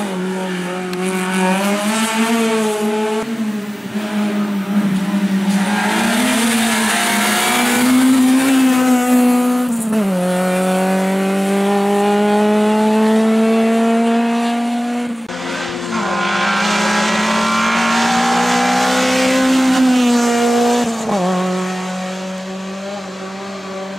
time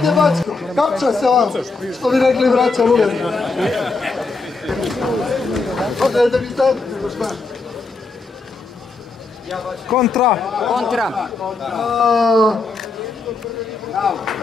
Ajde, Bačko, kapča se vam, što bi rekli braća Luleni. Odaj da mi nego šta. Kontra. Kontra.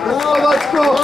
Bravo, Bačko!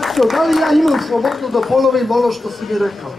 Bačko, da li ja imam slobodu da ponovim ono što si mi rekao?